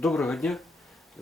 Доброго дня.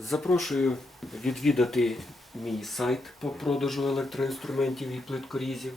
Запрошую відвідати мій сайт по продажу електроінструментів і плиткорізів,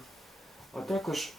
а також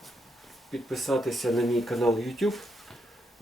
підписатися на мій канал YouTube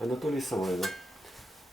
Анатолій Савайло.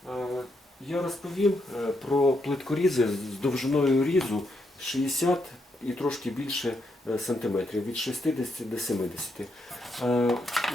Е, Я розповім е, про плиткорізи з довжиною різу 60 і трошки більше е, сантиметрів, від 60 до 70. Е,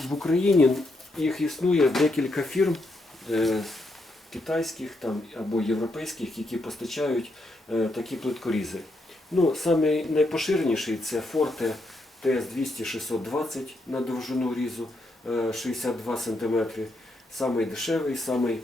В Україні їх існує декілька фірм китайських там, або європейських, які постачають е, такі плиткорізи. Ну, саме найпоширеніший це Forte TS200 620 на довжину різу е, 62 см. Самий дешевий, самий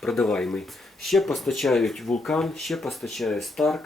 продаваємий. Ще постачають Vulcan, ще постачає Stark.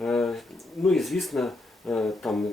Е, Ну і звісно, е, там е,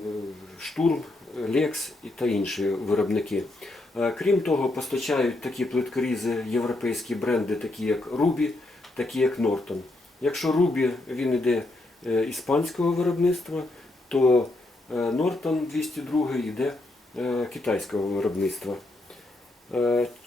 Штурм, і та інші виробники. Е, Крім того, постачають такі плиткорізи європейські бренди, такі як Ruby, такі як Norton. Якщо Ruby він іде е, іспанського виробництва, то е, Norton 202 йде китайського виробництва.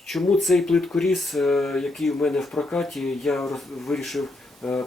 Чому цей плиткоріз, який у мене в прокаті, я вирішив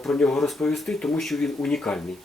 про нього розповісти, тому що він унікальний.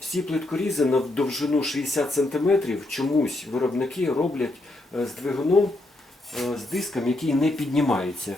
Всі плиткорізи на довжину 60 см чомусь виробники роблять з двигуном, з диском, який не піднімається.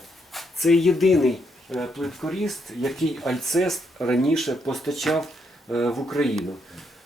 Це єдиний е, плиткоріз, який Альцест раніше постачав е, в Україну.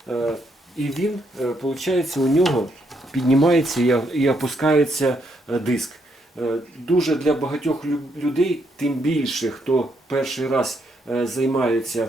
Е, І він, виходить, у нього піднімається і- опускається е, диск. Е, Дуже для багатьох людей, тим більше, хто перший раз е, займається е,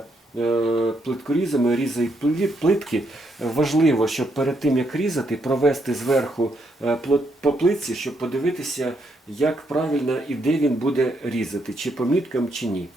плиткорізами, різає плі- плитки, е, важливо, щоб перед тим як різати, провести зверху е, по плитці, щоб подивитися, як правильно і де він буде різати, чи по міткам, чи ні.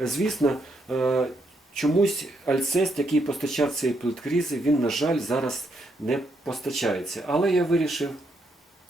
Е, Звісно, е, чомусь Альцест, який постачав цей плиткорізи, він, на жаль, зараз не постачається. Але я вирішив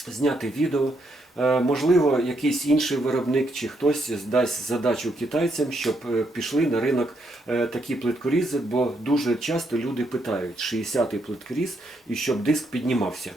зняти відео. Е, Можливо, якийсь інший виробник чи хтось дасть задачу китайцям, щоб е, пішли на ринок е, такі плиткорізи, бо дуже часто люди питають 60-й плиткоріз і щоб диск піднімався.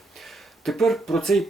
Тепер про цей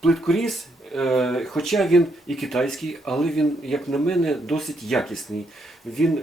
плиткоріз, хоча він і китайський, але він, як на мене, досить якісний. Він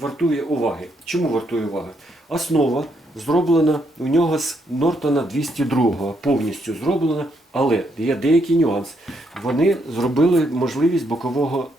вартує уваги. Чому вартує уваги? Основа зроблена у нього з Нортона 202, повністю зроблена, але є деякий нюанс. Вони зробили можливість бокового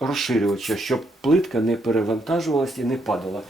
розширювача, щоб плитка не перевантажувалась і не падала.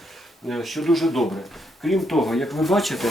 Е, Що дуже добре. Крім того, як ви бачите,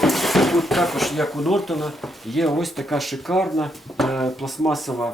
тут також, як у Нортона, є ось така шикарна е, пластмасова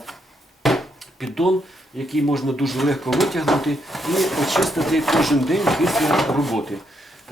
піддон, який можна дуже легко витягнути і очистити кожен день після роботи.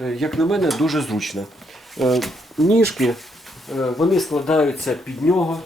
Е, Як на мене, дуже зручно. Ніжки вони складаються під нього.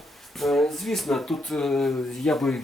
Звісно, тут е, я би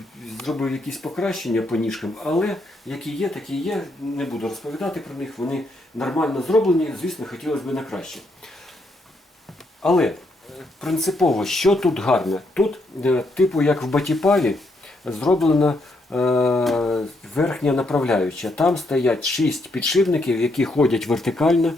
зробив якісь покращення по ніжкам, але які є, такі є. Не буду розповідати про них. Вони нормально зроблені. Звісно, хотілося б на краще. Але е, принципово, що тут гарне? Тут, е, типу, як в Батіпаві, зроблена верхня направляюча. Там стоять шість підшипників, які ходять вертикально,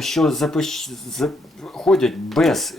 що ходять без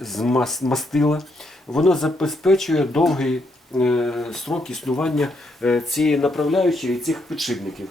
мастила. Воно забезпечує довгий е, срок існування е, цієї направляючої і цих підшипників.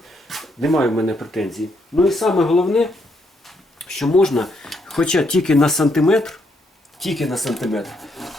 Немає в мене претензій. Ну і саме головне, що можна, хоча тільки на сантиметр, тільки на сантиметр,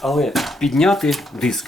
але підняти диск.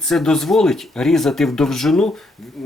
Це дозволить різати в довжину,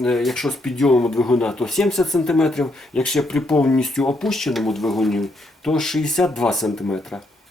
е, якщо з підйомом двигуна, то 70 см, якщо при повністю опущеному двигуні, то 62 см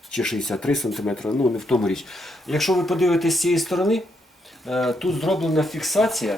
чи 63 см, ну не в тому річ. Якщо ви подивитесь з цієї сторони, е, тут зроблена фіксація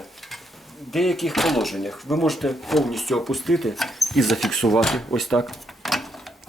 в деяких положеннях. Ви можете повністю опустити і зафіксувати ось так.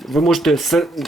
Ви можете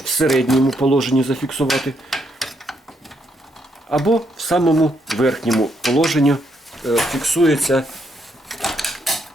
в середньому положенні зафіксувати. Або в самому верхньому положенні е, фіксується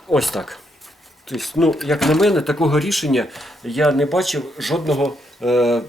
ось так. Тобто, ну, як на мене, такого рішення я не бачив жодного е,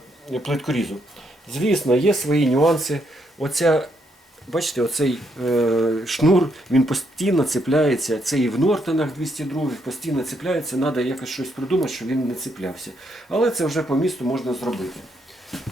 плиткорізу. Звісно, є свої нюанси. Оця, бачите, оцей е, шнур він постійно цепляється. Це і в Нортонах 202 постійно цепляється, треба якось щось придумати, щоб він не цеплявся. Але це вже по місту можна зробити.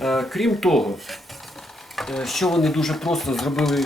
Е, крім того, Е, Що вони дуже просто зробили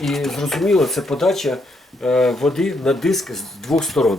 і зрозуміло, це подача е, води на диск з двох сторон.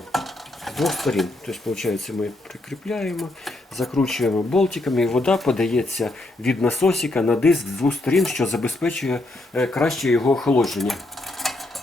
Двох. Тобто, виходить, ми прикріпляємо, закручуємо болтиками, і вода подається від насосика на диск з двох сторін, що забезпечує е, краще його охолодження.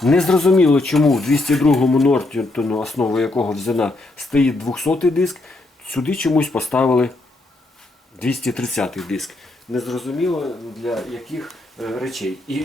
Незрозуміло, чому в 202-му Нортону, основу якого взяна, стоїть 200-й диск, сюди чомусь поставили 230-й диск. Незрозуміло для яких е, речей. І,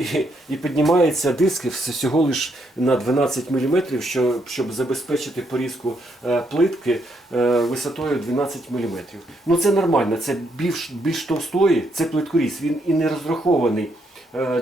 і піднімається диск всього лише на 12 мм, щоб, щоб забезпечити порізку е, плитки е, висотою 12 мм. Ну це нормально, це більш, більш товстої, це плиткоріз. Він і не розрахований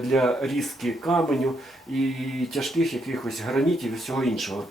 для різки каменю і тяжких якихось гранітів і всього іншого.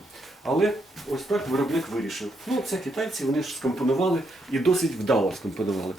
Але ось так виробник вирішив. Ну, це китайці, вони ж скомпонували і досить вдало скомпонували.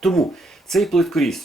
Тому цей плиткоріз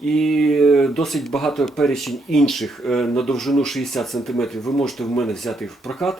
і е, досить багато перечень інших е, на довжину 60 см ви можете в мене взяти в прокат.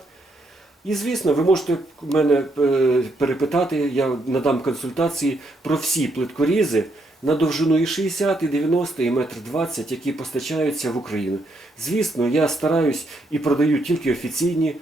І звісно, ви можете мене е, перепитати, я надам консультації про всі плиткорізи на довжину і 60, і 90, і 1,20 м, які постачаються в Україну. Звісно, я стараюсь і продаю тільки офіційні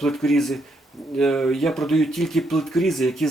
плиткорізи. Е, Я продаю тільки плиткорізи, які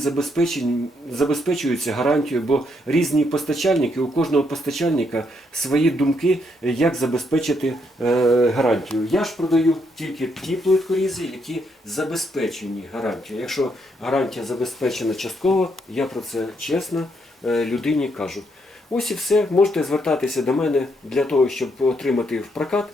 забезпечуються гарантією, бо різні постачальники, у кожного постачальника свої думки, е, як забезпечити е, гарантію. Я ж продаю тільки ті плиткорізи, які забезпечені гарантією. Якщо гарантія забезпечена частково, я про це чесно людині кажу. Ось і все. Можете звертатися до мене для того, щоб отримати в прокат.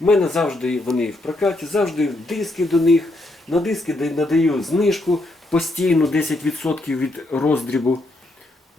У мене завжди вони в прокаті, завжди диски до них. На диски надаю знижку постійну 10% від роздрібу.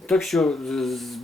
Так що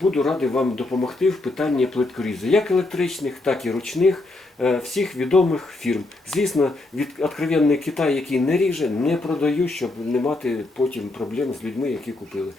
буду радий вам допомогти в питанні плиткорізу, як електричних, так і ручних, е, всіх відомих фірм. Звісно, від откровенний Китай, який не ріже, не продаю, щоб не мати потім проблем з людьми, які купили.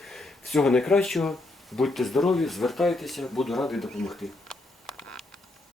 Всього найкращого, будьте здорові, звертайтеся, буду радий допомогти.